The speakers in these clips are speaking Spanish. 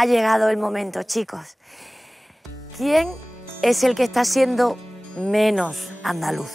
Ha llegado el momento, chicos. ¿Quién es el que está siendo menos andaluz?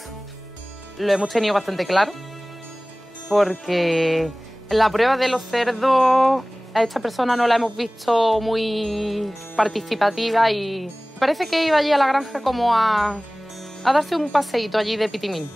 Lo hemos tenido bastante claro, porque en la prueba de los cerdos a esta persona no la hemos visto muy participativa y parece que iba allí a la granja como a, a darse un paseíto allí de pitimín.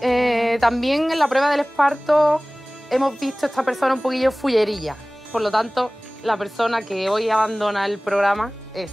Eh, también en la prueba del esparto hemos visto a esta persona un poquillo fullerilla. Por lo tanto, la persona que hoy abandona el programa es...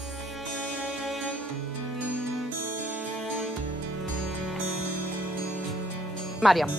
Mariam.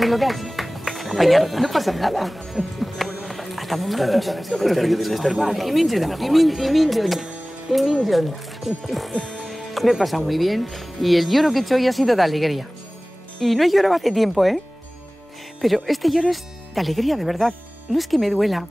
¿Es lo que hace? No pasa nada. Hasta muy mal. Y minchona, y min- y minchona, y minchona. Me he pasado muy bien y el lloro que he hecho hoy ha sido de alegría. Y no he llorado hace tiempo, ¿eh? Pero este lloro es de alegría, de verdad. No es que me duela.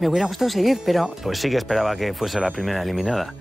Me hubiera gustado seguir, pero Pues sí que esperaba que fuese la primera eliminada.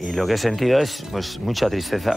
Y lo que he sentido es pues mucha tristeza.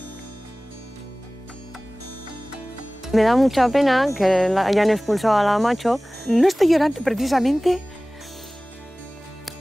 Me da mucha pena que la hayan expulsado a la macho. no estoy llorando precisamente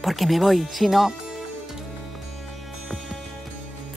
porque me voy, sino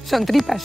son tripas.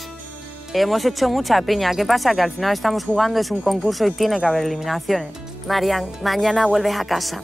Hemos hecho mucha piña. ¿Qué pasa? Que al final estamos jugando, es un concurso y tiene que haber eliminaciones. Marian, mañana vuelves a casa.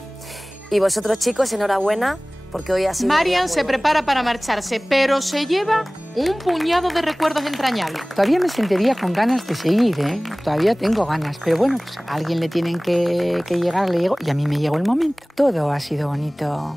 Y vosotros, chicos, enhorabuena, porque hoy ha sido... Marian se prepara para marcharse, pero se lleva un puñado de recuerdos entrañables. Todavía me sentiría con ganas de seguir, ¿eh? Todavía tengo ganas, pero bueno, pues a alguien le tienen que, que llegar, le llego, y a mí me llegó el momento. Todo ha sido bonito.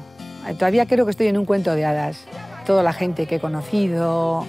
Todavía creo que estoy en un cuento de hadas. Toda la gente que he conocido,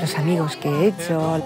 los amigos que he hecho.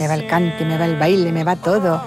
Me va el cante, me va el baile, me va todo.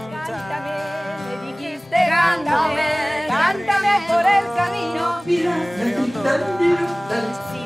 cántame por el camino. Si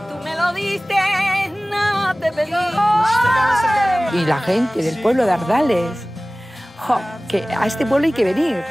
tú me lo diste, no te pedí. Y la gente del pueblo de Ardales. Jo, que a este pueblo hay que venir.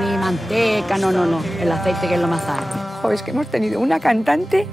Ni manteca, no, no, no. El aceite que es lo más sano. Jo, es que hemos tenido una cantante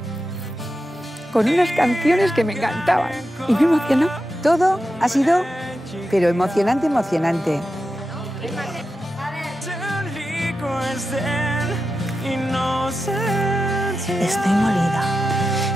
con unas canciones que me encantaban. Y me emocionó. Todo ha sido, pero emocionante, emocionante. Estoy molida.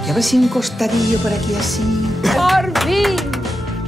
Y a ver si un costadillo por aquí así. ¡Por fin!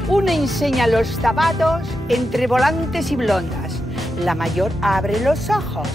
Una enseña los zapatos entre volantes y blondas. La mayor abre los ojos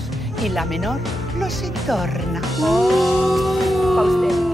y la menor los entorna. Pa' usted.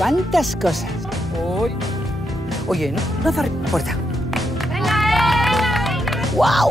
¿Cuántas cosas? Uy. Oye, no, no cerré la puerta. ¡Wow!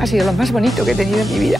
Ha sido lo más bonito que he tenido en mi vida.